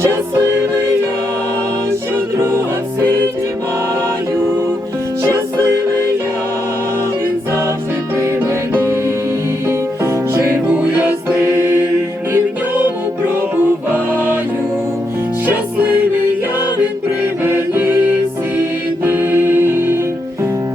щасливий я, що друга в світі маю, щасливий я, він завжди при мені, живу я з ним і в ньому пробуваю, щасливий я він при мені сіні,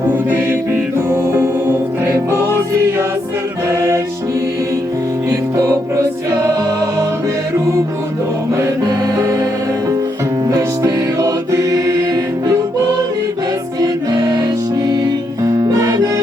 куди піду, в тривозі я сердець.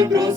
Хай до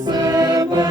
себе,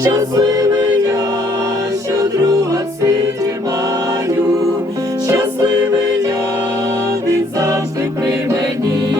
щасливий я, що друга в світі маю, щасливий я він завжди при мені,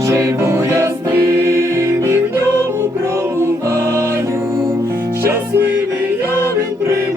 живу я з ним і в ньому пробуваю, щасливий я він при.